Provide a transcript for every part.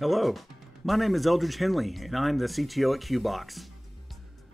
Hello, my name is Eldridge Henley and I'm the CTO at QBox.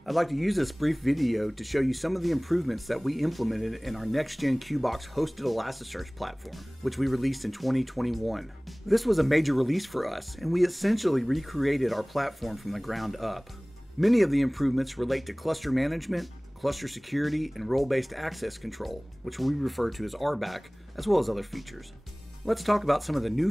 I'd like to use this brief video to show you some of the improvements that we implemented in our next-gen QBox hosted Elasticsearch platform, which we released in 2021. This was a major release for us, and we essentially recreated our platform from the ground up. Many of the improvements relate to cluster management, cluster security, and role-based access control, which we refer to as RBAC, as well as other features. Let's talk about some of the new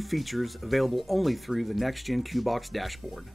features available only through the next-gen QBox dashboard.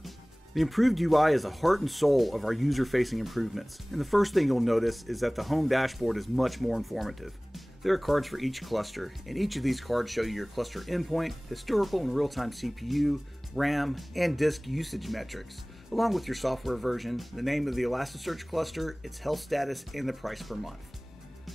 The improved UI is the heart and soul of our user-facing improvements, and the first thing you'll notice is that the home dashboard is much more informative. There are cards for each cluster, and each of these cards show you your cluster endpoint, historical and real-time CPU, RAM, and disk usage metrics, along with your software version, the name of the Elasticsearch cluster, its health status, and the price per month.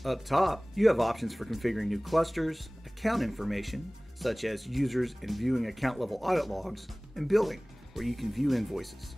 Up top, you have options for configuring new clusters, account information, such as users and viewing account level audit logs, and billing, where you can view invoices.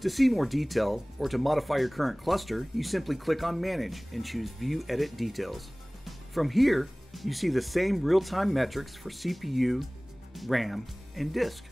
To see more detail or to modify your current cluster, you simply click on Manage and choose View Edit Details. From here, you see the same real-time metrics for CPU, RAM, and disk.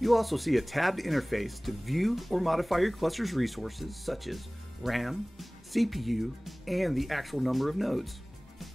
You also see a tabbed interface to view or modify your cluster's resources such as RAM, CPU, and the actual number of nodes.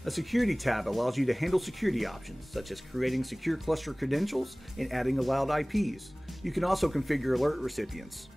A security tab allows you to handle security options, such as creating secure cluster credentials and adding allowed IPs. You can also configure alert recipients.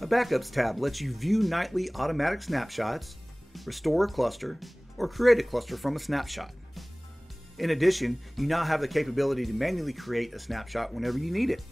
A Backups tab lets you view nightly automatic snapshots, restore a cluster, or create a cluster from a snapshot. In addition, you now have the capability to manually create a snapshot whenever you need it.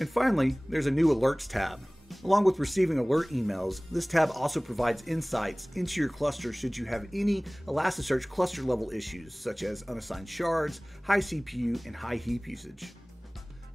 And finally, there's a new Alerts tab. Along with receiving alert emails, this tab also provides insights into your cluster should you have any Elasticsearch cluster level issues, such as unassigned shards, high CPU, and high heap usage.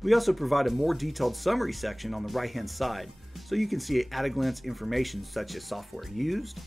We also provide a more detailed summary section on the right hand side, so you can see at a glance information such as software used,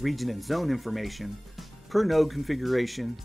region and zone information, per node configuration,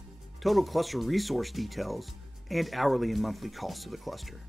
total cluster resource details, and hourly and monthly costs of the cluster.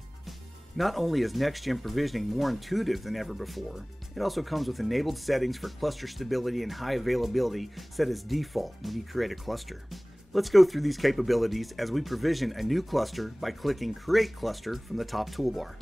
Not only is next-gen provisioning more intuitive than ever before, it also comes with enabled settings for cluster stability and high availability set as default when you create a cluster. Let's go through these capabilities as we provision a new cluster by clicking Create Cluster from the top toolbar.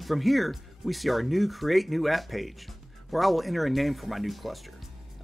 From here, we see our new Create New App page, where I will enter a name for my new cluster.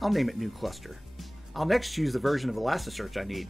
I'll name it New Cluster. I'll next choose the version of Elasticsearch I need.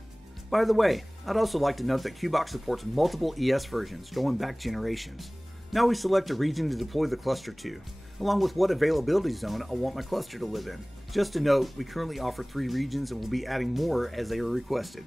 By the way, I'd also like to note that QBox supports multiple ES versions going back generations. Now we select a region to deploy the cluster to, along with what availability zone I want my cluster to live in. Just to note, we currently offer three regions and will be adding more as they are requested.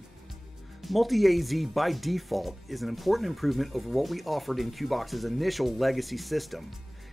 Multi-AZ by default is an important improvement over what we offered in QBox's initial legacy system.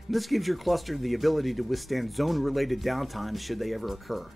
And this gives your cluster the ability to withstand zone-related downtime should they ever occur.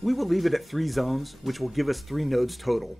We will leave it at three zones, which will give us three nodes total.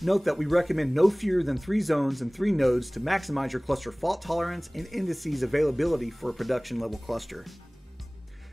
Note that we recommend no fewer than three zones and three nodes to maximize your cluster fault tolerance and indices availability for a production level cluster.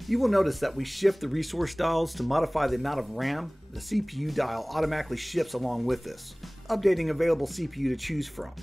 You will notice that we shift the resource dials to modify the amount of RAM. The CPU dial automatically shifts along with this, updating available CPU to choose from.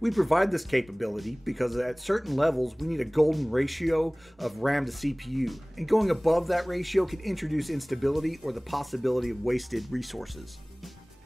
We provide this capability because at certain levels we need a golden ratio of RAM to CPU, and going above that ratio can introduce instability or the possibility of wasted resources.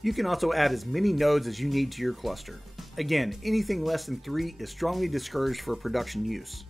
You can also add as many nodes as you need to your cluster. Again, anything less than 3 is strongly discouraged for production use.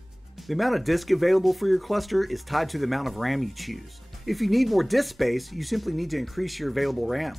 The amount of disk available for your cluster is tied to the amount of RAM you choose. If you need more disk space, you simply need to increase your available RAM.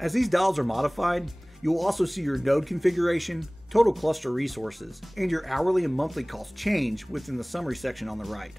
As these dials are modified, you will also see your node configuration, total cluster resources, and your hourly and monthly costs change within the summary section on the right.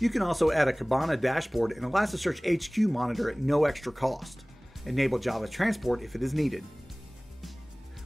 You can also add a Kibana dashboard and Elasticsearch HQ monitor at no extra cost. Enable Java Transport if it is needed.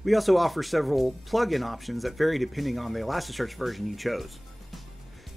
We also offer several plugin options that vary depending on the Elasticsearch version you chose.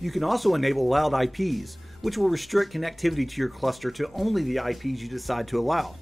You can also enable allowed IPs, which will restrict connectivity to your cluster to only the IPs you decide to allow.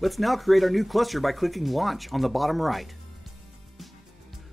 Let's now create our new cluster by clicking Launch on the bottom right.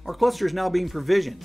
Our cluster is now being provisioned.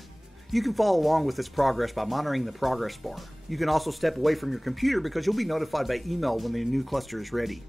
You can follow along with this progress by monitoring the progress bar. You can also step away from your computer because you'll be notified by email when the new cluster is ready.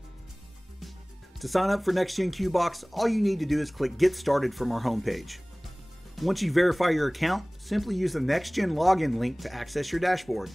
To sign up for NextGen QBox, all you need to do is click Get Started from our homepage. Once you verify your account, simply use the NextGen login link to access your dashboard.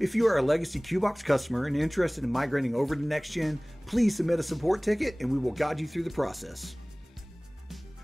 If you are a legacy QBox customer and interested in migrating over to NextGen, please submit a support ticket and we will guide you through the process.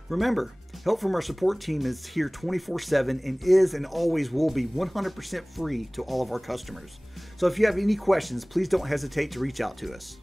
Remember, Help from our support team is here 24 7 and is and always will be 100% free to all of our customers. So if you have any questions, please don't hesitate to reach out to us.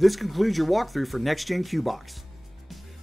This concludes your walkthrough for Next Gen QBox.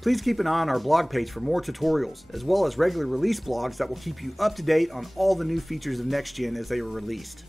Please keep an eye on our blog page for more tutorials, as well as regular release blogs that will keep you up to date on all the new features of Next Gen as they are released.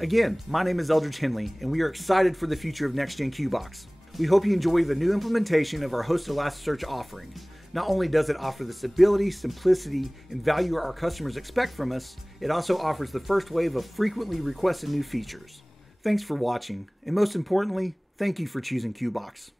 Again, my name is Eldridge Henley, and we are excited for the future of Next Gen QBox. We hope you enjoy the new implementation of our hosted Elasticsearch offering. Not only does it offer the stability, simplicity, and value our customers expect from us, it also offers the first wave of frequently requested new features. Thanks for watching, and most importantly, thank you for choosing QBox.